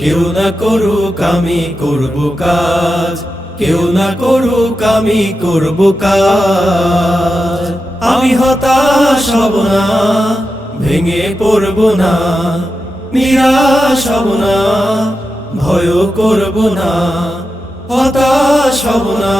কেউ না করুক আমি করব কাজ, কেউ না করুক আমি করব কাজ। আমি হতাশ হব না, ভেঙে পড়ব না, নিরাশ হব না ভয় করব না, হতাশ হব না,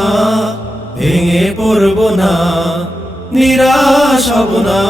ভেঙে পড়ব না, নিরাশ হব না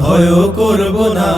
ভয় করব না।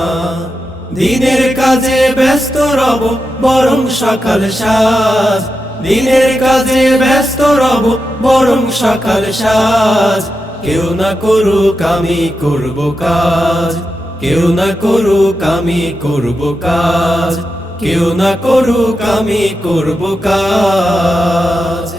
দিনের কাজে ব্যস্ত রব, বরং সকাল সাজ। দিনের কাজে ব্যস্ত রব, বরং সকাল সাজ। কেউ না করুক আমি করব কাজ। কেউ না করুক আমি করব কাজ। কেউ না করুক আমি করব কাজ।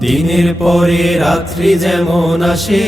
দিনের পরে রাত্রি যেমন আসে,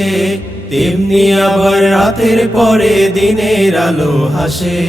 তেমনি আবার রাতের পরে দিনের আলো হাসে।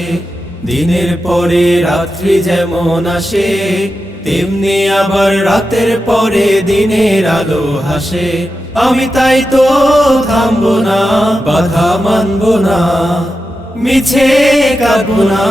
দিনের পরে রাত্রি যেমন আসে, তেমনি আবার রাতের পরে দিনের আলো হাসে। আমি তাই তো থামবো না, বাধা মানব না, মিছে কাঁদবো না,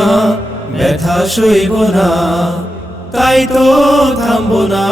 ব্যথা সইব না। তাই তো থামবো না,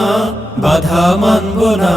বাধা মানব না,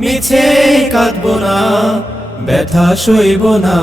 মিছে কাঁদবো না, ব্যথা সইব না।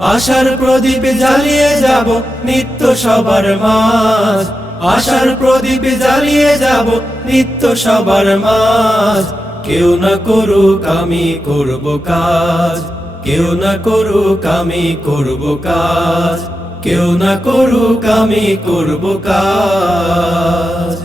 আশার প্রদীপ জ্বালিয়ে যাব নিত্য সবার মাঝ। আশার প্রদীপ জ্বালিয়ে যাব নিত্য সবার মাঝ। কেউ না করুক আমি করব কাজ। কেউ না করুক আমি করব কাজ। কেউ না করুক আমি করব কাজ।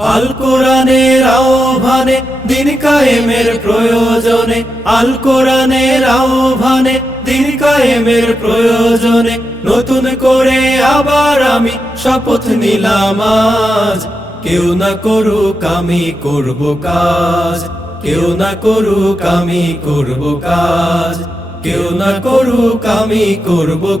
আল কোরআনের আহ্বানে দিন কায়েমের প্রয়োজনে, আল কোরআনের আহ্বানে দিন কায়েমের প্রয়োজনে নতুন করে আবার আমি শপথ নিলাম আজ। কেউ না করুক আমি করব কাজ। কেউ না করুক আমি করব কাজ। কেউ না করুক আমি করব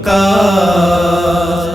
কাজ।